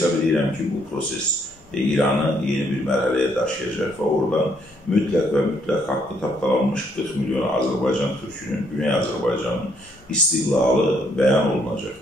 Hesab edirəm ki, bu proses İranı yeni bir mərhələyə daşıyacaq və oradan mütləq və mütləq haqqı tapdalanmış 40 milyon Azərbaycan türkünün, Güney Azərbaycanın istiqlalı bəyan olunacaq.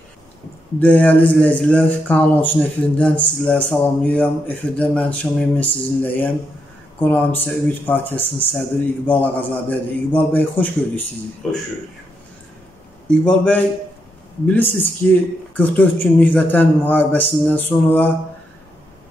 Dəyərli izləyicilər, Kanal 13 efirindən sizləri salamlayıram. Efirdə mən Şamimin sizinləyəm. Qonağım isə Ümid Partiyasının sədri İqbal Ağazadədir. İqbal bəy, xoş gördük sizi. Xoş gördük. İqbal bəy, bilirsiniz ki, 44 günlük vətən müharibəsindən sonra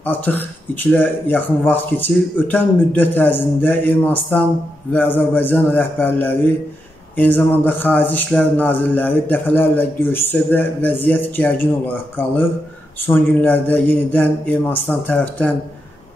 artıq ikilə yaxın vaxt keçir. Ötən müddət ərzində Ermənistan və Azərbaycan rəhbərləri Eyni zamanda Xarici İşlər Nazirləri dəfələrlə görüşsə də vəziyyət gərgin olaraq qalır. Son günlərdə yenidən Ermənistan tərəfdən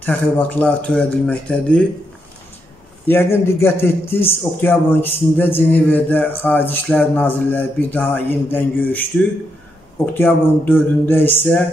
təxribatlar törədilməkdədir. Yəqin diqqət etdiniz, oktyabrın 2-sində Cenevrədə Xarici İşlər Nazirləri bir daha yenidən görüşdü. Oktyabrın 4-də isə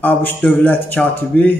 ABŞ dövlət katibi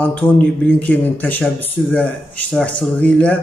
Antoni Blinkenin təşəbbüsü və iştirakçılığı ilə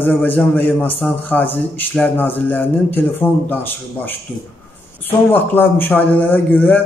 Azərbaycan və Ermənistan Xarici İşlər Nazirlərinin telefon danışığı baş tutub. Son vaxtlar müşahidələrə görə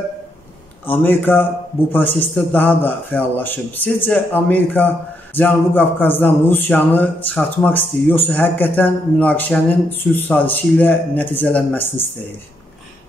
Amerika bu prosesdə daha da fəallaşıb. Sizcə Amerika Cənubi Qafqazdan Rusiyanı çıxartmaq istəyir, yoxsa həqiqətən münaqişənin sülh sazişi ilə nəticələnməsini istəyir?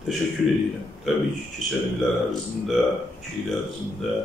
Təşəkkür edirəm. Təbii ki, keçən illər ərzində, iki il ərzində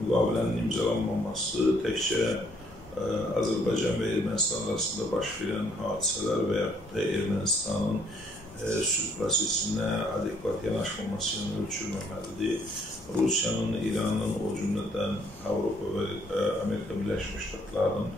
müqavilənin imzalanmaması təkcə Azərbaycan və Ermənistan arasında baş verən hadisələr və yaxud da Ermənistanın sülh prosesinə adekvat yanaşmaması ilə ölçülməməlidir. Rusiyanın, İranın, o cümlədən Avropa və Amerika Birləşmiş Ştatlarının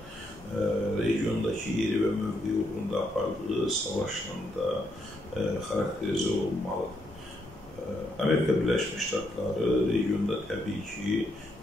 regiondakı yeri və mövqeyi uğrunda apardığı savaşla da xarakterizə olunmalıdır. Amerika Birləşmiş Ştatları regionda təbii ki,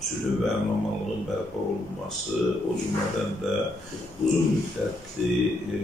sülhün və əmin-amanlığın bərpa olunması, o cümlədən də uzun müddətli e,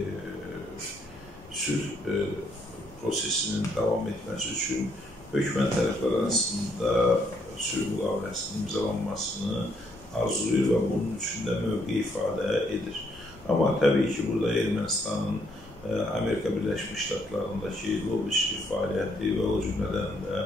sülh e, prosesinin davam etməsi üçün hökumət tərəflər arasında sülh müqaviləsinin imzalanmasını arzulayır və bunun üçün də mövqe ifadə edir. Amma təbii ki, burada Ermənistanın e, Amerika Birləşmiş Ştatlarındakı lobbiçilik fəaliyyəti və o cümlədən də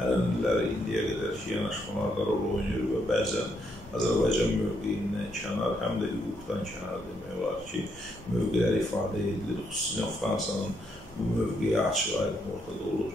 ənənələri indiyə qədər ki, yanaşmalarda rol oynayır və bəzən Azərbaycan mövqeyindən kənar, həm də hüquqdan kənar demək olar ki, mövqelər ifadə edilir. Xüsusilə Fransanın mövqeyi açıq aydın ortada olur.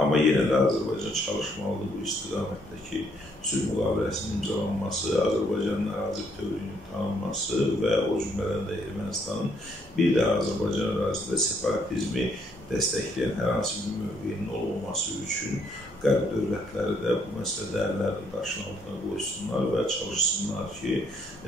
Amma yenə də Azərbaycan çalışmalıdır bu istiqamətdəki sülh müqaviləsinin imzalanması, Azərbaycanın ərazi bütövlüyünün tanınması və o cümlədən də Ermənistanın bir də Azərbaycan ərazisində separatizmi dəstəkləyən hər hansı bir mövqeyinin olmaması üçün qərb dövlətləri də bu məsələ dəyərlərini daşın altına qoysunlar və çalışsınlar ki,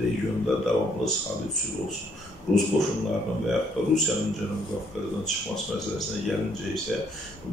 regionda davamlı sabit sülh olsun. Rus qoşunlarının və yaxud da Rusiyanın Cənubi Qafqazdan çıxması məsələsinə gəlincə isə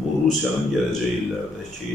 bu Rusiyanın gələcək illərdəki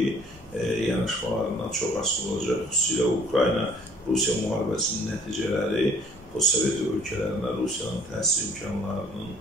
e, yanaşmalarından çox asılı olacaq. Xüsusilə Ukrayna-Rusiya müharibəsinin nəticələri postsovet ölkələrinə Rusiyanın təsir imkanlarının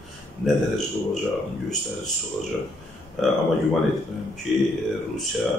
nə dərəcədə olacağının göstəricisi olacaq. Amma güman etmirəm ki, Rusiya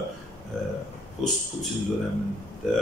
post-Putin dönəmində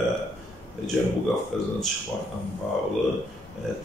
Cənubi Qafqazdan çıxmaqla bağlı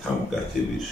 tam qəti bir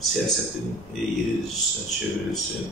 siyasətin yericisinə çevrilsin.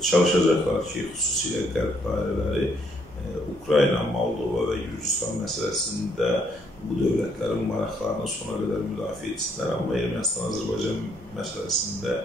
Çalışacaqlar ki, xüsusilə qərb dairələri Ukrayna, Moldova və Gürcistan məsələsində bu dövlətlərin maraqlarını sona qədər müdafiə etsinlər, amma Ermənistan-Azərbaycan məsələsində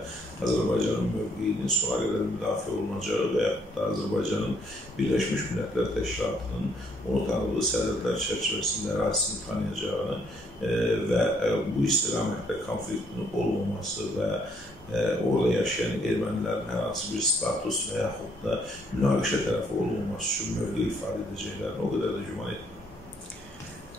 Azərbaycanın mövqeyinin sona qədər müdafiə olunacağı və yaxud da Azərbaycanın Birləşmiş Millətlər Təşkilatının onu tanıdığı sərhədlər çərçivəsində ərazisini tanıyacağını e, və e, bu istiqamətdə konfliktin olmaması və e, orada yaşayan ermənilərin hər hansı bir status və yaxud da münaqişə tərəfi olmaması üçün mövqe ifadə edəcəklərini o qədər də güman etmirəm.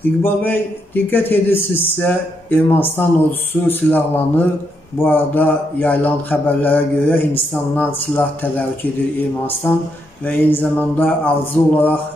İqbal bəy, diqqət edirsinizsə, Ermənistan ordusu silahlanır. Bu arada yayılan xəbərlərə görə Hindistandan silah tədarük edir Ermənistan və eyni zamanda arzu olaraq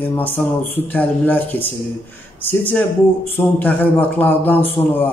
Ermənistan ordusu təlimlər keçirir. Sizcə bu son təxribatlardan sonra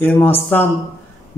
Ermənistan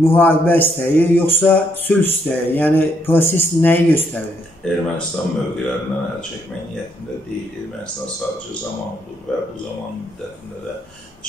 müharibə istəyir, yoxsa sülh istəyir? Yəni proses nəyi göstərir? Ermənistan mövqelərindən əl çəkmək niyyətində deyil. Ermənistan sadəcə zamanıdır və bu zaman müddətində də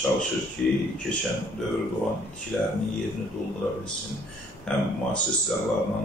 çalışır ki, keçən dövrdə olan itkilərinin yerini doldura bilsin. həm müasir silahlarla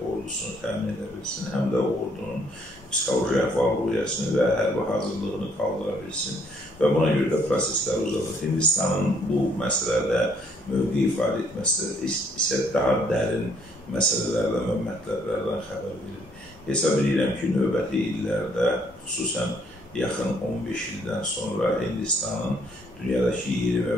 ordusunu təmin edə bilsin, həm də ordunun psixoloji əhval-ruhiyyəsini və hərbi hazırlığını qaldıra bilsin və buna görə də prosesləri uzadır. Hindistanın bu məsələdə mövqe ifadə etməsi isə daha dərin məsələlərdən və mətləblərdən xəbər verir. Hesab edirəm ki, növbəti illərdə, xüsusən yaxın 15 ildən sonra Hindistanın dünyadakı yeri və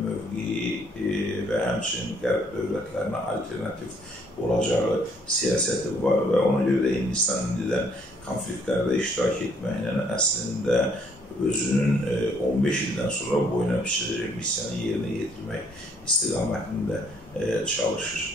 mövqeyi e, və həmçinin qərb dövlətlərinə alternativ olacağı siyasəti var və ona görə də Hindistan indi də konfliktlərdə iştirak etməklə əslində özünün 15 e, ildən sonra boyuna pişirəcək missiyanı yerinə yetirmək istiqamətində e, çalışır.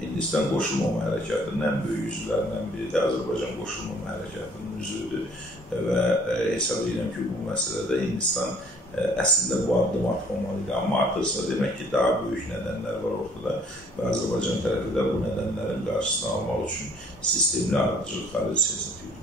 Hindistan qoşulmama hərəkatının ən böyük üzvlərindən biri də Azərbaycan qoşulmama hərəkatının üzvüdür və hesab edirəm ki, bu məsələdə Hindistan əslində bu addım atmamalı idi. Amma artıqsa demək ki, daha böyük nədənlər var ortada və Azərbaycan tərəfi də bu nədənlərin qarşısını almaq üçün sistemli ardıcıl xarici siyasət yürütməlidir.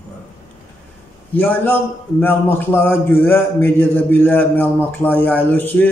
Yayılan məlumatlara görə mediada belə məlumatlar yayılır ki,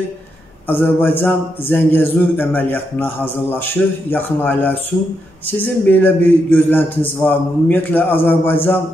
Azərbaycan Zəngəzur əməliyyatına hazırlaşır yaxın aylar üçün. Sizin belə bir gözləntiniz varmı? Ümumiyyətlə Azərbaycan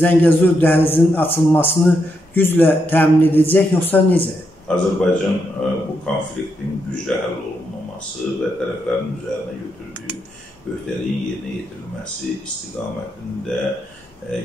Zəngəzur dəhlizinin açılmasını güclə təmin edəcək, yoxsa necə? Azərbaycan e, bu konfliktin güclə həll olunmaması və tərəflərin üzərinə götürdüyü öhdəliyin yerinə yetirilməsi istiqamətində e,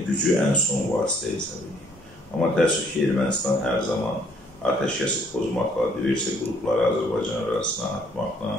gücü ən son vasitə hesab edir. Amma təəssüf ki, Ermənistan hər zaman atəşkəsi pozmaqla, diversiya qrupları Azərbaycan arasına atmaqla,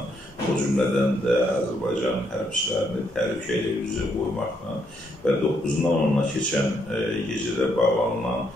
o cümlədən də Azərbaycan hərbçilərini təhlükə ilə üzə qoymaqla və 9-dan 10-na keçən e, gecədə bağlanılan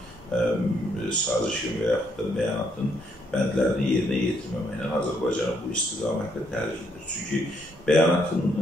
sazişin və yaxud da bəyanatın bəndlərini yerinə yetirməməklə Azərbaycanı bu istiqamətdə tərk edir. Çünki bəyanatın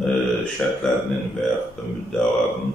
şərtlərinin və yaxud da müddəalarının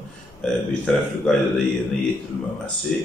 bir tərəfli qaydada yerinə yetirilməməsi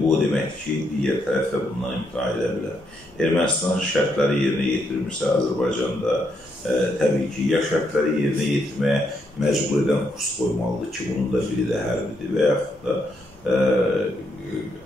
bu o deməkdir ki, digər tərəf də bundan imtina edə bilər. Ermənistan şərtləri yerinə yetirmirsə, Azərbaycanda ə, təbii ki, ya şərtləri yerinə yetirməyə məcbur edən kurs qoymalıdır ki, bunun da biri də hərbidir və yaxud da ə,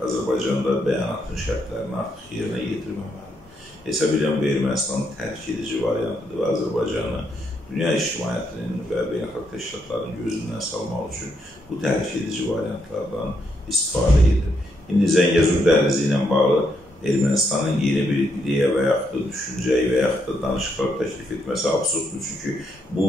Azərbaycanda bəyanatın şərtlərini artıq yerinə yetirməməlidir. Hesab edirəm, bu Ermənistan tərk edici variantıdır və Azərbaycanı dünya ictimaiyyətinin və beynəlxalq təşkilatların gözündən salmaq üçün bu tərk edici variantlardan istifadə edir. İndi Zəngəzur dəhlizi ilə bağlı Ermənistanın yeni bir ideya və yaxud da düşüncəyi və yaxud da danışıqlar təklif etməsi absurddur. Çünki bu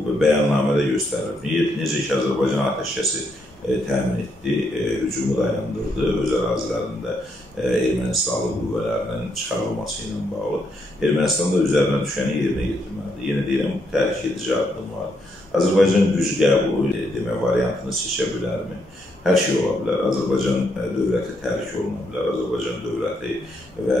bəyannamədə göstərilir. Necə ki, Azərbaycan atəşkəsi E, təmin etdi, e, hücumu dayandırdı, öz ərazilərində e, Erməni silahlı qüvvələrinin çıxarılması ilə bağlı Ermənistan da üzərinə düşəni yerinə yetirməlidir. Yenə deyirəm, tərk edici addımlar. Azərbaycan güc qəbulu demək variantını seçə bilərmi? Hər şey ola bilər. Azərbaycan dövləti tərk oluna bilər. Azərbaycan dövləti və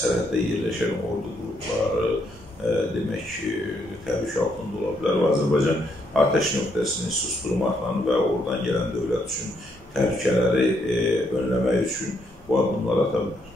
sərhəddə yerləşən ordu qrupları demək ki, təhlükə altında ola bilər və Azərbaycan atəş nöqtəsini susturmaqla və oradan gələn dövlət üçün təhlükələri e, önləmək üçün bu addımlar ata bilər.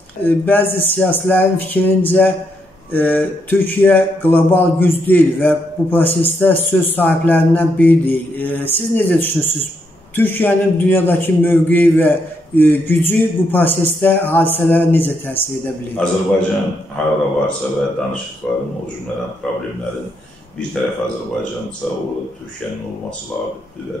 E, bəzi siyasilərin fikrincə e, Türkiyə qlobal güc deyil və bu prosesdə söz sahiblərindən biri deyil. Siz necə düşünürsünüz? Türkiyənin dünyadakı mövqeyi və gücü bu prosesdə hadisələrə necə təsir edə bilər? Azərbaycan harada varsa və danışıqların, o cümlədən problemlərin bir tərəf Azərbaycansa, orada Türkiyənin olması labiddir və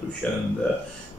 Türkiyənin də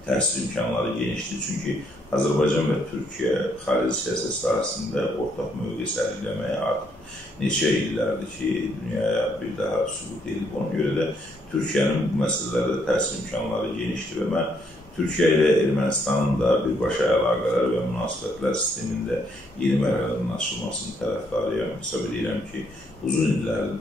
təsir imkanları genişdir. Çünki Azərbaycan və Türkiyə xarici siyasət sahəsində ortaq mövqe sərgiləməyə artıq neçə illərdir ki, dünyaya bir daha sübut edib. Ona görə də Türkiyənin bu məsələlərdə təsir imkanları genişdir və mən Türkiyə ilə Ermənistanın da birbaşa əlaqələr və münasibətlər sistemində yeni mərhələnin açılmasının tərəfdarıyam. Hesab edirəm ki, uzun illərdir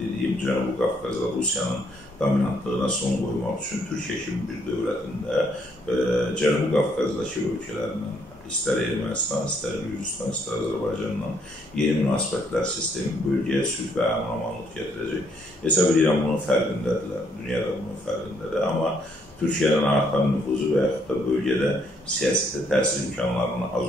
dediyim Cənubi Qafqazda Rusiyanın dominantlığına son qoymaq üçün Türkiyə kimi bir dövlətində e, Cənubi Qafqazdakı ölkələrlə istər Ermənistan, istər Gürcüstan, istər Azərbaycanla yeni münasibətlər sistemi bölgəyə sülh və əmin-amanlıq gətirəcək. Hesab edirəm bunun fərqindədirlər, dünya da bunun fərqindədir. Amma Türkiyənin artan nüfuzu və yaxud da bölgədə siyasətə təsir imkanlarının az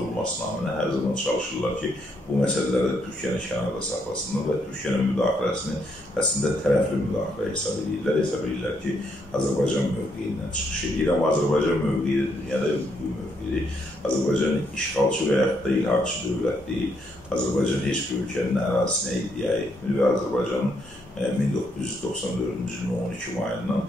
olması naminə hər zaman çalışırlar ki, bu məsələlərdə Türkiyəni kənarda saxlasınlar və Türkiyənin müdaxiləsini əslində tərəfli müdaxilə hesab edirlər. Hesab edirlər ki, Azərbaycan mövqeyindən çıxış edir, amma Azərbaycan mövqeyi dünyada hüquqi mövqeyidir. Azərbaycan işğalçı və yaxud da ilhaqçı dövlət deyil. Azərbaycan heç bir ölkənin ərazisinə iddia etmir və Azərbaycan 1994-cü ilin 12 mayından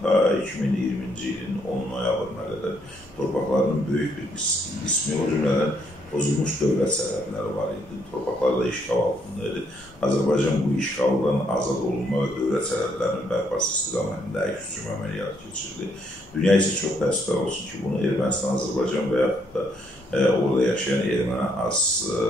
ta 2020-ci ilin 10 noyabrına qədər torpaqlarının böyük bir qismi, o cümlədən pozulmuş dövlət sərhədləri var idi. Torpaqlar da işğal altında idi. Azərbaycan bu işğaldan azad olunma və dövlət sərhədlərinin bərpası istiqamətində əks hücum əməliyyatı keçirdi. Dünya isə çox təəssüflər olsun ki, bunu Ermənistan, Azərbaycan və yaxud da e, orada yaşayan erməni az e,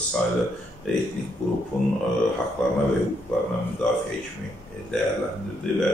saylı etnik qrupun e, haqlarına və hüquqlarına müdafiə kimi e, dəyərləndirdi və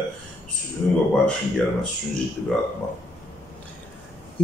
sülhün və barışın gəlməsi üçün ciddi bir addım atdı.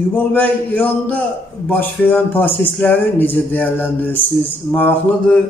İqbal bəy, İranda baş verən prosesləri necə dəyərləndirirsiniz? Maraqlıdır.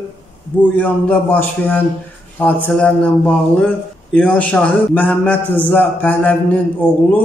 Bu İranda baş verən hadisələrlə bağlı İran şahı Məhəmməd Rıza Pəhləvinin oğlu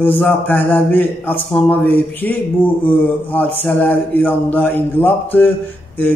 Rıza Pəhləvi açıqlama verib ki, bu ə, e, hadisələr İranda inqilabdır.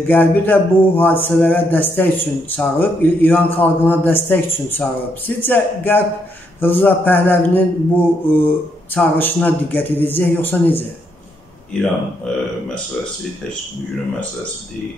Qərbi də bu hadisələrə dəstək üçün çağırıb, İran xalqına dəstək üçün çağırıb. Sizcə Qərb Rıza Pəhləvinin bu e, çağırışına diqqət edəcək, yoxsa necə? İran ə, e, məsələsi tək bugünün məsələsi deyil.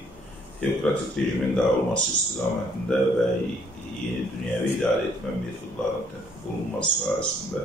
Teokratik rejimin dağılması istiqamətində və yeni dünyəvi idarə etmə metodlarının tətbiq olunması sahəsində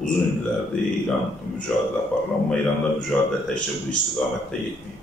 uzun illərdir İran mücadilə aparır. Amma İranda mücadilə təkcə bu istiqamətdə yetməyib.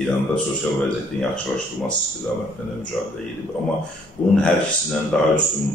İranda sosial vəziyyətin yaxşılaşdırılması istiqamətində mücadilə edib. Amma bunun hər ikisindən daha üstün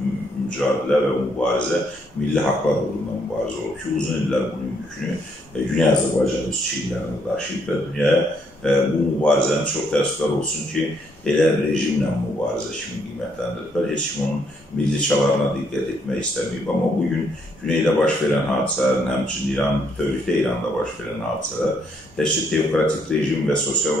mücadilə və mübarizə milli haqlar uğrunda mübarizə olub ki, uzun illər bunun yükünü e, Güney Azərbaycan öz çiyinlərində daşıyıb və dünyaya e, bu mübarizəni çox təəssüflər olsun ki, elə rejimlə mübarizə kimi qiymətləndiriblər. Heç kim onun milli çalarına diqqət etmək istəməyib. Amma bugün Güneydə baş verən hadisələrin, həmçinin İran, bütövlükdə İranda baş verən hadisələr təkcə teokratik rejim və sosial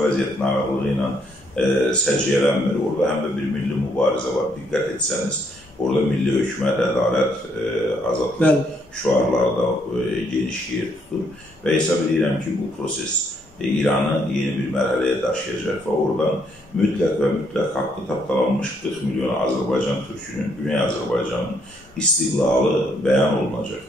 vəziyyətin ağırlığı ilə e, səciyyələnmir. Orada həm də bir milli mübarizə var. Diqqət etsəniz, orada milli hökumət, ədalət, e, azadlıq şüarları da e, geniş yer tutur və hesab edirəm ki, bu proses İranı yeni bir mərhələyə daşıyacaq və oradan mütləq və mütləq haqqı tapdalanmış 40 milyon Azərbaycan türkünün, Güney Azərbaycanın istiqlalı bəyan olunacaq.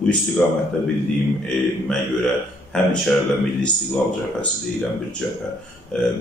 Bu istiqamətdə bildiyim e, mən görə həm içəridə Milli İstiqlal Cəbhəsi deyilən bir cəbhə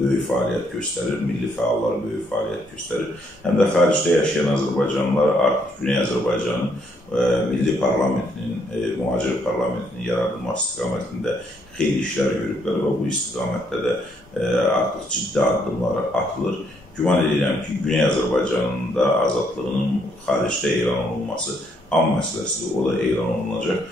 böyük fəaliyyət göstərir, milli fəallar böyük fəaliyyət göstərir. Həm də xaricdə yaşayan azərbaycanlılar artıq Güney Azərbaycanın e, milli parlamentinin, e, mühacir parlamentinin yaradılması istiqamətində xeyli işlər görüblər və bu istiqamətdə də e, artıq ciddi addımlar atılır. Güman edirəm ki, Güney Azərbaycanın da azadlığının xaricdə elan olunması am məsələsidir. O da elan olunacaq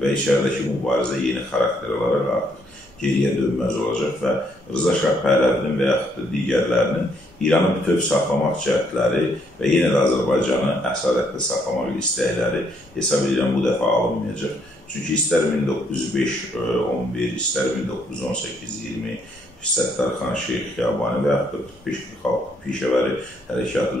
və içəridəki mübarizə yeni xarakter alaraq artıq geriyə dönməz olacaq və Rıza Şah Pəhləvinin və yaxud da digərlərinin İranı bütöv saxlamaq cəhdləri və yenə də Azərbaycanı əsarətlə saxlamaq istəkləri hesab edirəm bu dəfə alınmayacaq. Çünki istər 1905-11, istər 1918-20 Səttarxan Şeyx Xiyabani və yaxud da 45 xalq pişəvəri hərəkatı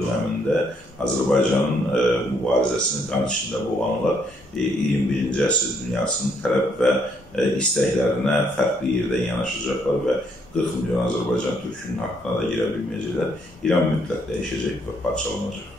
dönəmində Azərbaycanın ə, e, mübarizəsini qan içində boğanlar e, 21-ci əsr dünyasının tələb və ə, e, istəklərinə fərqli yerdən yanaşacaqlar və 40 milyon Azərbaycan türkünün haqqına da girə bilməyəcəklər. İran mütləq dəyişəcək və parçalanacaq.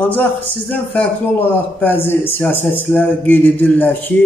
Ancaq sizdən fərqli olaraq bəzi siyasətçilər qeyd edirlər ki,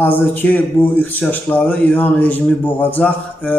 hazırki bu ixtişaşları İran rejimi boğacaq, e,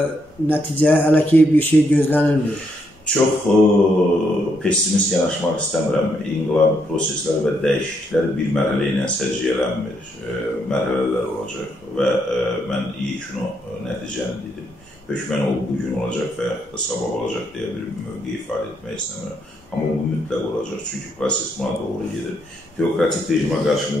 nəticəyə hələ ki bir şey gözlənilmir. Çox ə, e, pessimist yanaşmaq istəmirəm. İnqilabi proseslər və dəyişikliklər bir mərhələ ilə səciyyələnmir. E, mərhələlər olacaq və ə, mən yekunu nəticəni dedim hökmən o bu gün olacaq və yaxud da sabah olacaq deyə bir mövqe ifadə etmək istəmirəm. Amma bu mütləq olacaq, çünki proses buna doğru gedir. Teokratik rejimə qarşı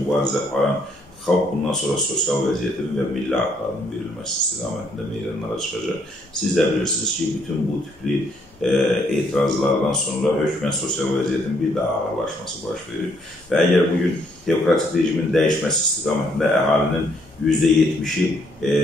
mübarizə aparan xalq bundan sonra sosial vəziyyətin və milli haqlarının verilməsi istiqamətində meydanlara çıxacaq. Siz də bilirsiniz ki, bütün bu tipli e, etirazlardan sonra hökmən sosial vəziyyətin bir daha ağırlaşması baş verir. Və əgər bugün teokratik rejimin dəyişməsi istiqamətində əhalinin %70-i e,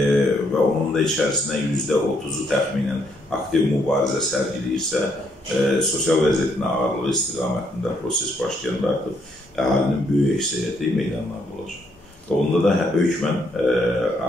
və onun da içərisində %30-u təxminən aktiv mübarizə sərgiləyirsə, e, sosial vəziyyətin ağırlığı istiqamətində proses başlayanda artıq əhalinin böyük əksəriyyəti meydanlarda olacaq. Və onda da hə, hökmən e,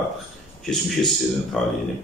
artıq keçmiş SSR-nin taliyini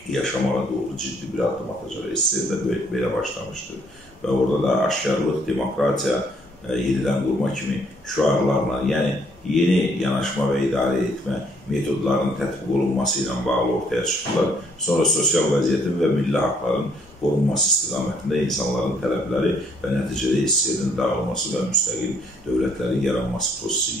yaşamağa doğru ciddi bir addım atacaq. SSR də belə başlamışdı və orada da aşkarlıq, demokratiya, yenidən qurma kimi şüarlarla, yəni yeni yanaşma və idarə etmə metodlarının tətbiq olunması ilə bağlı ortaya çıxdılar. Sonra sosial vəziyyətin və milli haqların qorunması istiqamətində insanların tələbləri və nəticədə SSR-in dağılması və müstəqil dövlətlərin yaranması prosesi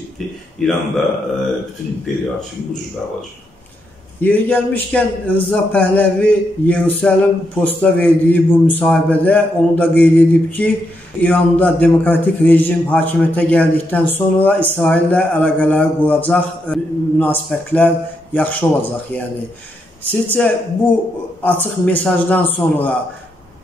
getdi. İran da bütün imperiya kimi bu cür dağılacaq. Yeri gəlmişkən Rıza Pəhləvi Yerusəlim Posta verdiyi bu müsahibədə onu da qeyd edib ki, İranda demokratik rejim hakimiyyətə gəldikdən sonra İsraillə əlaqələr quracaq, e, münasibətlər yaxşı olacaq, yəni. Sizcə bu açıq mesajdan sonra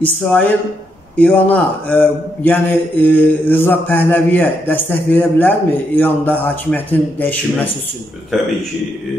İsrail İrana, e, yəni e, Rıza Pəhləviyə dəstək verə bilərmi İranda hakimiyyətin dəyişilməsi üçün? Təbii ki, e,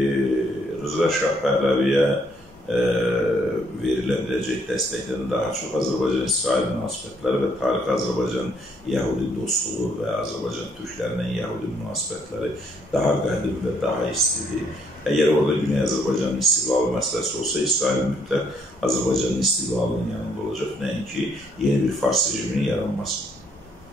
Rıza Şah Pəhləviyə e, verilə biləcək dəstəkdən daha çox Azərbaycan-İsrail münasibətləri və tarix Azərbaycan-Yəhudi dostluğu və Azərbaycan türklərinin Yəhudi münasibətləri daha qədim və daha istidir. Əgər orada Güney Azərbaycanın istiqlalı məsələsi olsa, İsrail mütləq Azərbaycanın istiqlalının yanında olacaq, nəinki yeni bir fars rejiminin yaranması.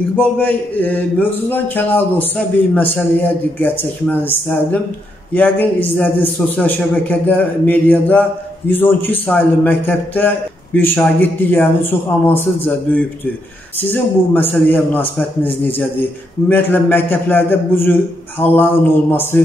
İqbal bəy, e, mövzudan kənar da olsa bir məsələyə diqqət çəkməni istərdim. Yəqin izlədiniz sosial şəbəkədə, mediada 112 saylı məktəbdə bir şagird digərini çox amansızca döyübdür. Sizin bu məsələyə münasibətiniz necədir? Ümumiyyətlə məktəblərdə bu cür halların olması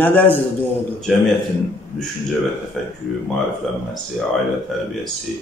nə dərəcədə doğrudur? Cəmiyyətin düşüncə və təfəkkürü, maariflənməsi, ailə tərbiyəsi,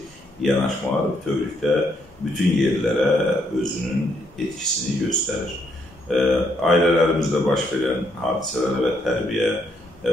yanaşmaları bütövlükdə bütün yerlərə özünün etkisini göstərir ailələrimizdə baş verən hadisələrə və tərbiyə,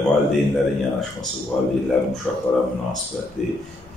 valideynlərin yanaşması, valideynlərin uşaqlara münasibəti,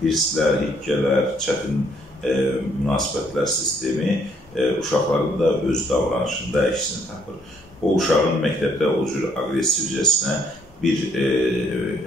hirslər, hikkələr, çətin münasibətlər sistemi uşaqların da öz davranışında əksini tapır. O uşağın məktəbdə o cür aqressivcəsinə bir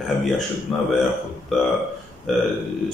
həm yaşıdına və yaxud da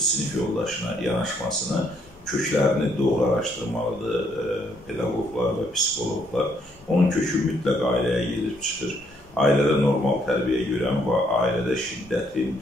sinif yoldaşına yanaşmasını köklərini doğru araşdırmalıdır pedaqoqlar və psixoloqlar. Onun kökü mütləq ailəyə gedib çıxır. Ailədə normal tərbiyə görən və ailədə şiddətin,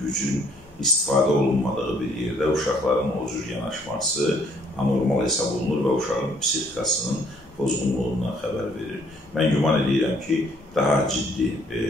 gücün istifadə olunmadığı bir yerdə uşaqların o cür yanaşması anormal hesab olunur və uşağın psixikasının pozğunluğundan xəbər verir. Mən güman edirəm ki, daha ciddi e,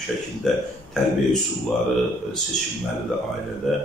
şəkildə tərbiyə üsulları e, seçilməlidir ailədə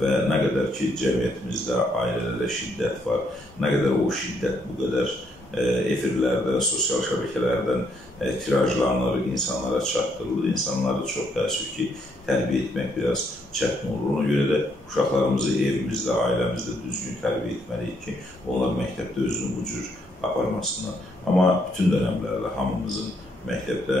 və nə qədər ki, cəmiyyətimizdə ailələrdə şiddət var, nə qədər o şiddət bu qədər e, efirlərdən, sosial şəbəkələrdən e, tirajlanır, insanlara çatdırılır. İnsanları çox təəssüf ki, tərbiyə etmək biraz çətin olur. Ona görə də uşaqlarımızı evimizdə, ailəmizdə düzgün tərbiyə etməliyik ki, onlar məktəbdə özünü bu cür aparmasına. Amma bütün dönəmlərdə hamımızın məktəbdə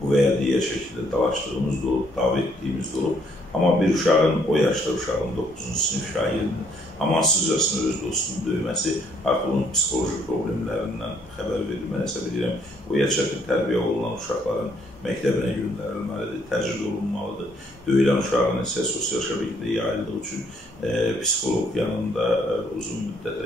bu və ya digər şəkildə dalaşdığımız da olub, dava etdiyimiz də olub. Amma bir uşağın, o yaşda uşağın 9-cu sinif şagirdinin amansızcasına öz dostunu döyməsi artıq onun psixoloji problemlərindən xəbər verir. Mən hesab edirəm, o yaşatın tərbiyə olunan uşaqların məktəbinə göndərilməlidir, təcrid olunmalıdır. Döyülən uşağın isə sosial şəbəkədə yayıldığı üçün e, psixoloq yanında e, uzun müddət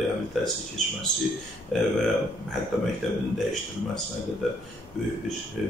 reabilitasiya keçməsi e, və hətta məktəbinin dəyişdirilməsinə qədər böyük bir e,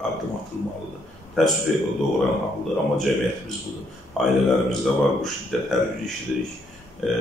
addım atılmalıdır. Təəssüf doğuran haldır, amma cəmiyyətimiz budur. Ailələrimizdə var bu şiddət, hər gün işidirik. E,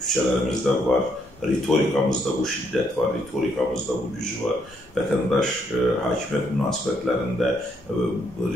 küçələrimizdə var, ritorikamızda bu şiddət var, ritorikamızda bu güc var. Vətəndaş e, hakimiyyət münasibətlərində e,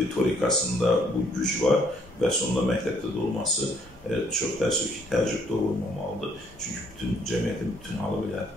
ritorikasında bu güc var və sonunda məktəbdə də olması e, çox təəssüf ki, təəccüb doğurmamalıdır. Çünki bütün cəmiyyətin bütün halı belədir.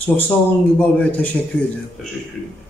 Çox sağ olun Qübal bəy, təşəkkür edirəm. Təşəkkür edirəm.